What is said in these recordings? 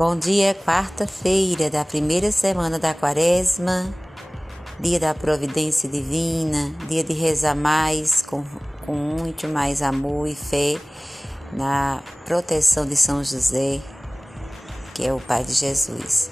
Bom dia, quarta-feira da primeira semana da quaresma, dia da providência divina, dia de rezar mais, com, com muito mais amor e fé na proteção de São José, que é o Pai de Jesus.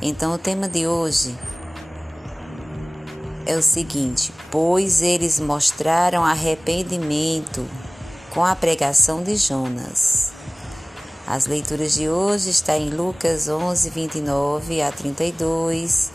Então, o tema de hoje é o seguinte: pois eles mostraram arrependimento com a pregação de Jonas. As leituras de hoje estão em Lucas 11, 29 a 32,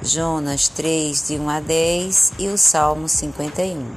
Jonas 3, de 1 a 10 e o Salmo 51.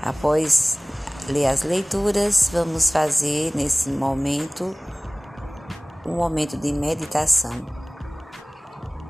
Após ler as leituras, vamos fazer nesse momento um momento de meditação.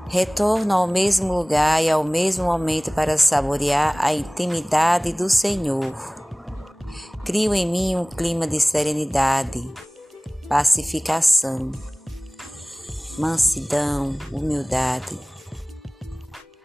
Retorno ao mesmo lugar e ao mesmo momento para saborear a intimidade do Senhor Crio em mim um clima de serenidade, pacificação, mansidão, humildade,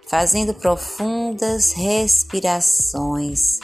fazendo profundas respirações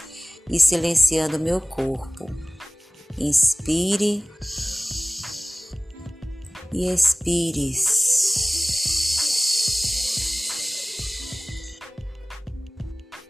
e silenciando meu corpo. Inspire e expire.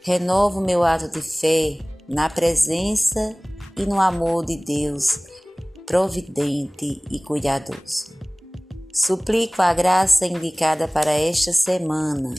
Renovo meu ato de fé na presença e no amor de Deus providente e cuidadoso. Suplico a graça indicada para esta semana,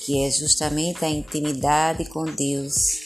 que é justamente a intimidade com Deus,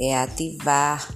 é ativar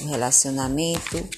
o relacionamento,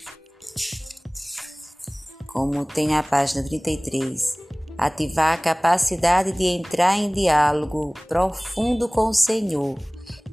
como tem a página 33, ativar a capacidade de entrar em diálogo profundo com o Senhor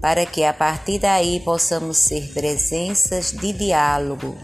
para que a partir daí possamos ser presenças de diálogo,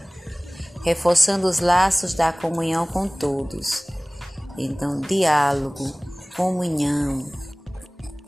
reforçando os laços da comunhão com todos. Então, diálogo, comunhão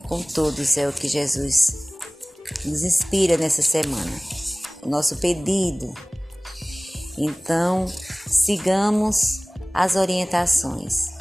com todos é o que Jesus nos inspira nessa semana. O nosso pedido. Então, sigamos as orientações.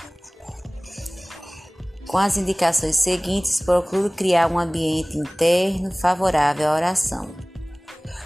Com as indicações seguintes, procuro criar um ambiente interno favorável à oração.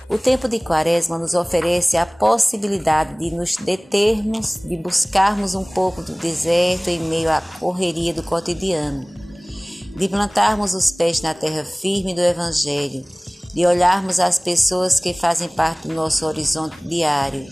O tempo de Quaresma nos oferece a possibilidade de nos determos, de buscarmos um pouco do deserto em meio à correria do cotidiano, de plantarmos os pés na terra firme do Evangelho, de olharmos as pessoas que fazem parte do nosso horizonte diário,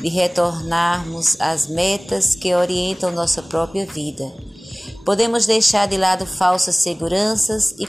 de retornarmos às metas que orientam nossa própria vida Podemos deixar de lado falsas seguranças e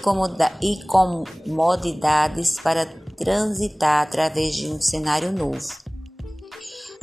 comodidades para transitar através de um cenário novo.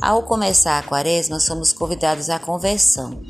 Ao começar a quaresma, somos convidados à conversão,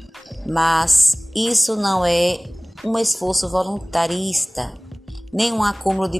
mas isso não é um esforço voluntarista, nem um acúmulo de,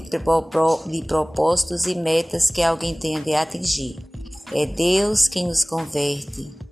propósitos e metas que alguém tenha de atingir. É Deus quem nos converte,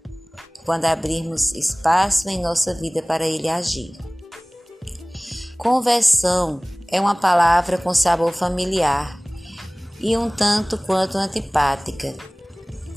quando abrirmos espaço em nossa vida para Ele agir. Conversão é uma palavra com sabor familiar e um tanto quanto antipática.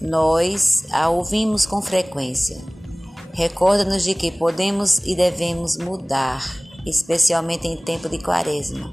Nós a ouvimos com frequência. Recorda-nos de que podemos e devemos mudar, especialmente em tempo de quaresma.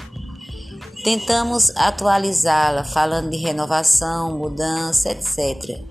Tentamos atualizá-la, falando de renovação, mudança, etc.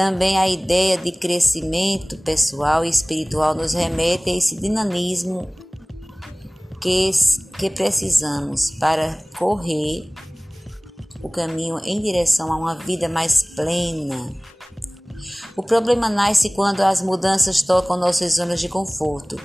Também a ideia de crescimento pessoal e espiritual nos remete a esse dinamismo que, que precisamos para correr o caminho em direção a uma vida mais plena. O problema nasce quando as mudanças tocam nossas zonas de conforto.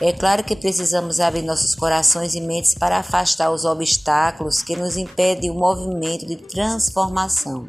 É claro que precisamos abrir nossos corações e mentes para afastar os obstáculos que nos impedem o movimento de transformação.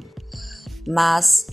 Mas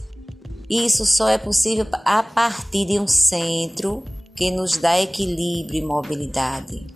isso só é possível a partir de um centro que nos dá equilíbrio e mobilidade.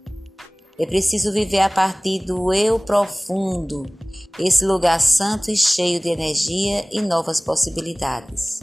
É preciso viver a partir do eu profundo, esse lugar santo e cheio de energia e novas possibilidades.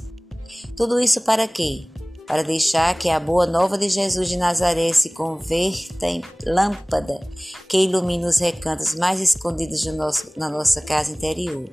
Tudo isso para quê? Para deixar que a boa nova de Jesus de Nazaré se converta em lâmpada que ilumine os recantos mais escondidos nosso, na nossa casa interior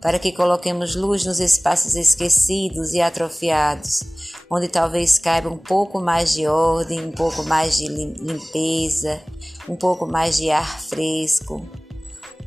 para que coloquemos luz nos espaços esquecidos e atrofiados, onde talvez caiba um pouco mais de ordem, um pouco mais de limpeza, um pouco mais de ar fresco.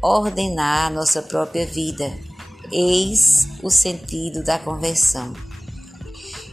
Ordenar nossa própria vida. Eis o sentido da conversão.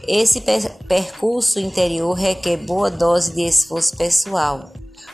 Esse percurso interior requer boa dose de esforço pessoal,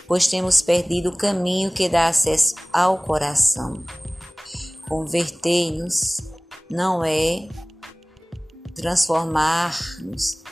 pois temos perdido o caminho que dá acesso ao coração. Converter-nos não é transformar-nos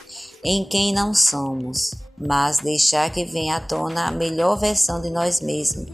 em quem não somos, mas deixar que venha à tona a melhor versão de nós mesmos.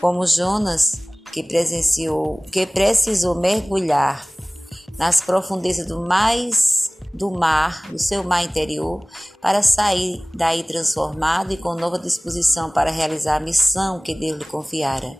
Como Jonas, que presenciou, que precisou mergulhar nas profundezas do mais do mar, do seu mar interior, para sair daí transformado e com nova disposição para realizar a missão que Deus lhe confiara.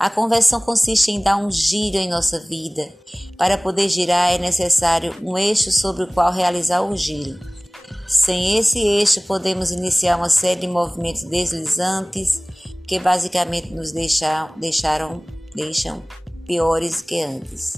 A conversão consiste em dar um giro em nossa vida. Para poder girar é necessário um eixo sobre o qual realizar o giro. Sem esse eixo, podemos iniciar uma série de movimentos deslizantes que basicamente nos deixam, deixaram, deixam piores que antes.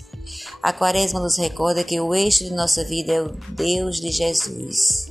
A quaresma nos recorda que o eixo de nossa vida é o Deus de Jesus.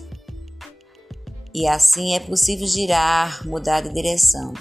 E assim é possível girar, mudar de direção.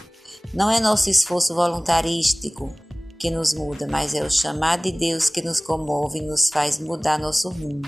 Não é nosso esforço voluntarístico que nos muda, mas é o chamado de Deus que nos comove e nos faz mudar nosso rumo.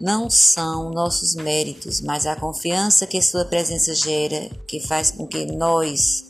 Não são nossos méritos, mas a confiança que Sua presença gera que faz com que nós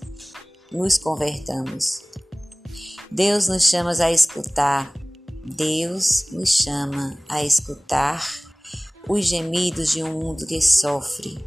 nos convertamos. Deus nos chama a escutar, Deus nos chama a escutar os gemidos de um mundo que sofre,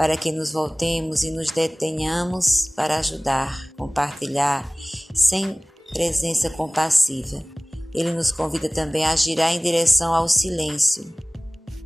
para que nos voltemos e nos detenhamos para ajudar, compartilhar, sem presença compassiva. Ele nos convida também a girar em direção ao silêncio.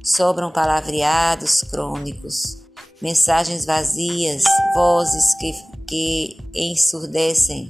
Sobram palavreados crônicos, mensagens vazias, vozes que, que ensurdecem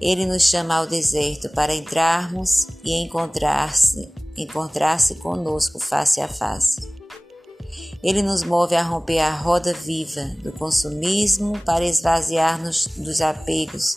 ele nos chama ao deserto para entrarmos e encontrar-se encontrar-se conosco face a face. Ele nos move a romper a roda viva do consumismo para esvaziar-nos dos apegos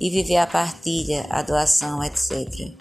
e viver a partilha, a doação, etc.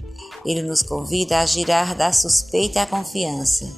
Ele nos convida a girar da suspeita à confiança,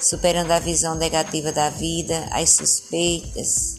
superando a visão negativa da vida, as suspeitas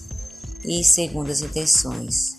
e segundas intenções.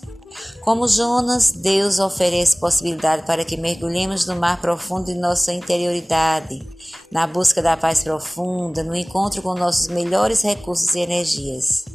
Como Jonas, Deus oferece possibilidade para que mergulhemos no mar profundo de nossa interioridade, na busca da paz profunda, no encontro com nossos melhores recursos e energias.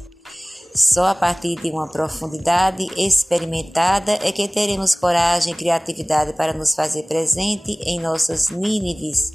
Só a partir de uma profundidade experimentada é que teremos coragem e criatividade para nos fazer presente em nossas Nínives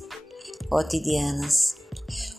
cotidianas.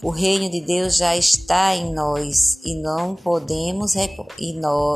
O reino de Deus já está em nós e não podemos e,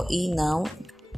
e não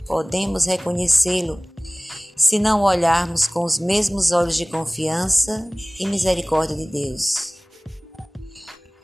podemos reconhecê-lo se não olharmos com os mesmos olhos de confiança e misericórdia de Deus.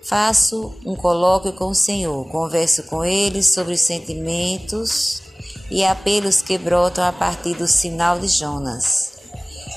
Faço um colóquio com o Senhor, converso com Ele sobre os sentimentos e apelos que brotam a partir do sinal de Jonas.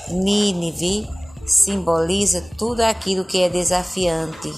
Nínive simboliza tudo aquilo que é desafiante,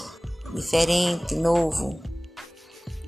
diferente, novo.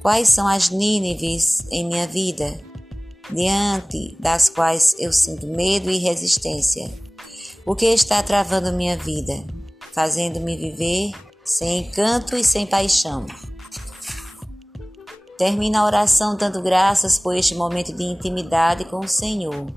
Quais são as Nínives em minha vida? Diante das quais eu sinto medo e resistência. O que está travando minha vida, fazendo-me viver sem encanto e sem paixão? Termina a oração dando graças por este momento de intimidade com o Senhor.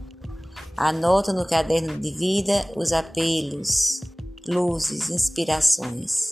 Anota no caderno de vida os apelos, luzes, inspirações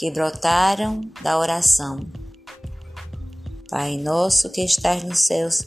que brotaram da oração. Pai nosso que estás nos céus,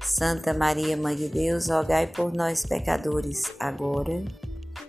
Santa Maria, Mãe de Deus, rogai por nós, pecadores, agora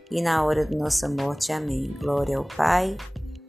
e na hora de nossa morte. Amém. Glória ao Pai,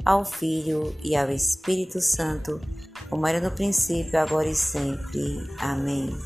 ao Filho e ao Espírito Santo, como era no princípio, agora e sempre. Amém.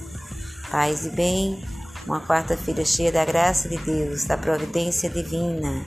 Paz e bem, uma quarta-feira cheia da graça de Deus, da providência divina.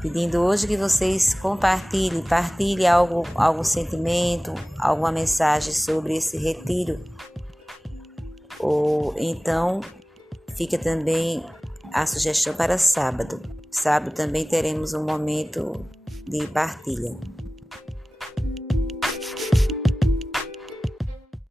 Pedindo hoje que vocês compartilhem, partilhem algo, algum sentimento, alguma mensagem sobre esse retiro ou então fica também a sugestão para sábado. Sábado também teremos um momento de partilha.